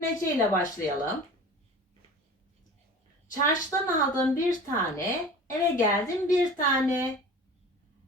Mece ile başlayalım. Çarşıdan aldım bir tane, eve geldim bir tane.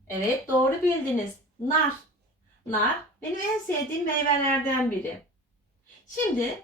Evet doğru bildiniz. Nar. Nar benim en sevdiğim meyvelerden biri. Şimdi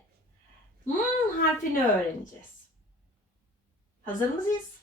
hmm harfini öğreneceğiz. Hazır mıyız?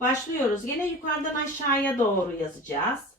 Başlıyoruz. Gene yukarıdan aşağıya doğru yazacağız.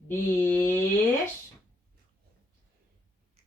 Bir,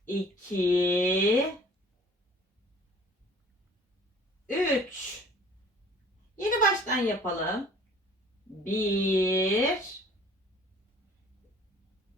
iki, üç. Yeni baştan yapalım. Bir,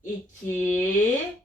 iki,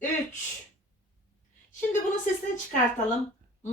üç. Şimdi bunun sesini çıkartalım. Hmm.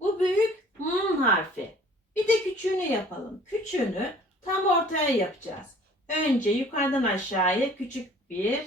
Bu büyük hmm harfi. Bir de küçüğünü yapalım. Küçüğünü tam ortaya yapacağız. Önce yukarıdan aşağıya küçük bir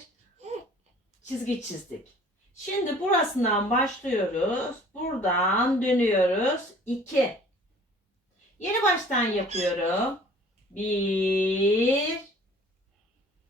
çizgi çizdik. Şimdi burasından başlıyoruz. Buradan dönüyoruz. 2. Yeni baştan yapıyorum. 1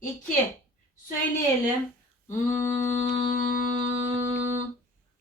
2 Söyleyelim. Hmm,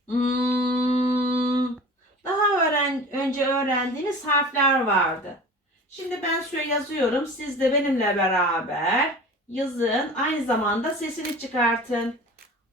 hmm. Daha öğren önce öğrendiğiniz harfler vardı. Şimdi ben şöyle yazıyorum. Siz de benimle beraber yazın. Aynı zamanda sesini çıkartın.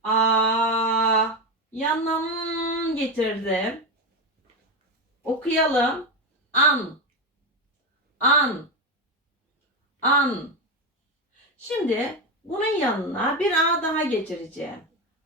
A yanım getirdim. Okuyalım. An. An. An. Şimdi bunun yanına bir A daha getireceğim.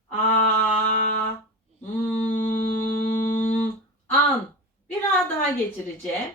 A. Hmm, an. Bir A daha getireceğim.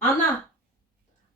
Ana.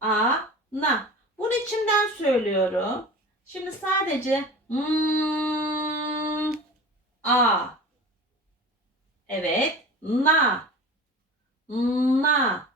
A. Na. Bunu içimden söylüyorum. Şimdi sadece hmm, A. Evet. Na. Na.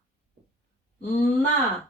Na.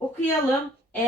Okuyalım. E.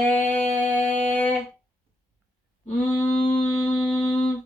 Hmm,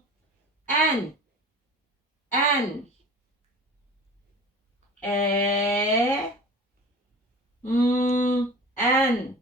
en. En. E. Hmm, en.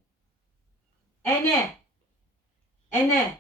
Ene. Ene.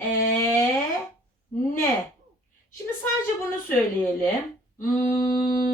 E. Ne. Şimdi sadece bunu söyleyelim. Hmm,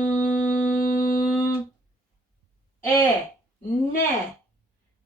e. Ne.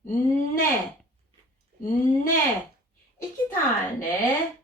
Ne. Ne. İki tane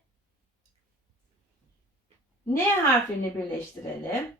ne harfini birleştirelim.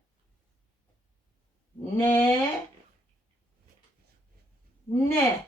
Ne. Ne.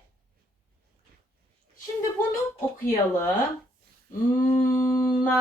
Şimdi bunu okuyalım. Na.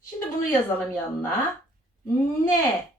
Şimdi bunu yazalım yanına. Ne.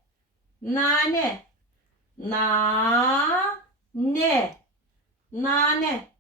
Nane. Na. Ne. Nane.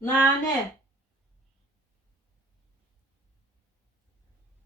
Nane.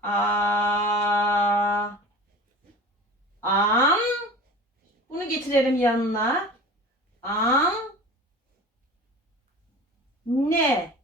A. Am. Bunu getirelim yanına. Am. Ne.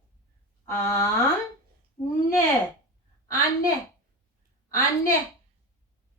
An. Ne. Anne. Anne.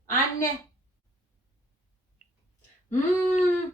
Anne. Hmm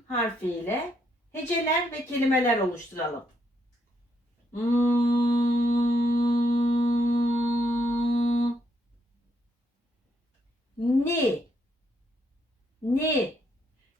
harfiyle heceler ve kelimeler oluşturalım. Hmm. Ni. Ni.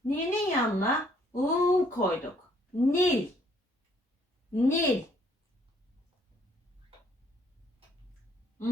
Ni'nin yanına u koyduk. Nil. Nil. Hmm.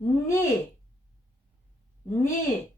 Ni. Ni.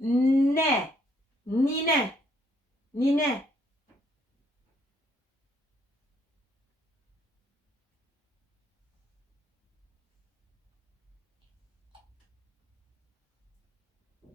Ne. Nine. Nine.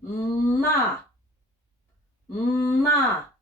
Na. Na.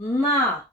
Na.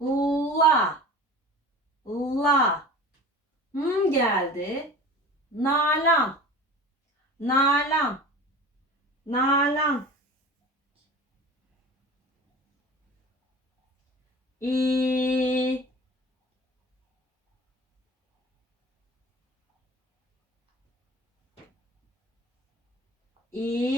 La. La. Hmm geldi. Nalan. Nalan. Nalan. İ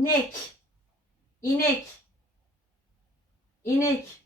İnek. İnek. İnek.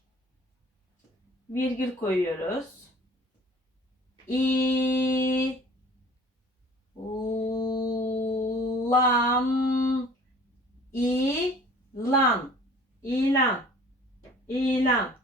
Virgül koyuyoruz. İ lam ilan ilan ilan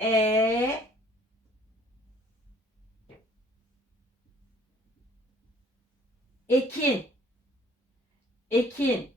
e ekin. Ekin.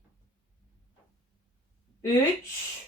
Üç.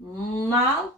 Nal.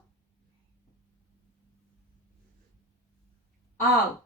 Al.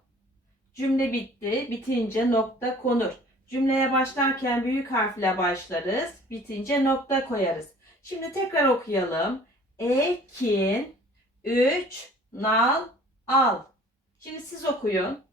Cümle bitti. Bitince nokta konur. Cümleye başlarken büyük harfle başlarız. Bitince nokta koyarız. Şimdi tekrar okuyalım. Ekin. Üç. Nal. Al şimdi siz okuyun.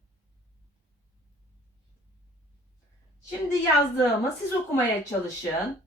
Şimdi yazdığımı siz okumaya çalışın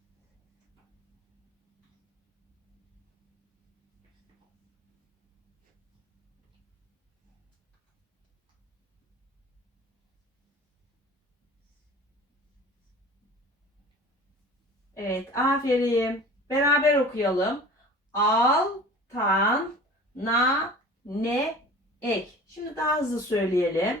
Evet, aferin. Beraber okuyalım. Al, tan, na, ne, ek. Şimdi daha hızlı söyleyelim.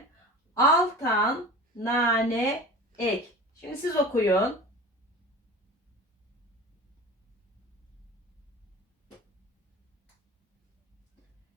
Altan, nane, ek. Şimdi siz okuyun.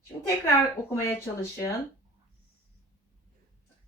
Şimdi tekrar okumaya çalışın.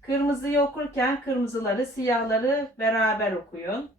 Kırmızıyı okurken kırmızıları, siyahları beraber okuyun.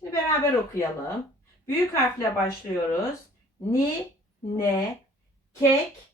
Şimdi beraber okuyalım. Büyük harfle başlıyoruz. Ni, ne, kek,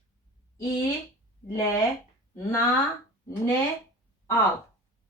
i, le, na, ne, al.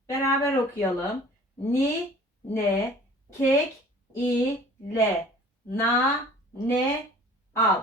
Beraber okuyalım. Ni, ne, kek, i, le, na, ne, al.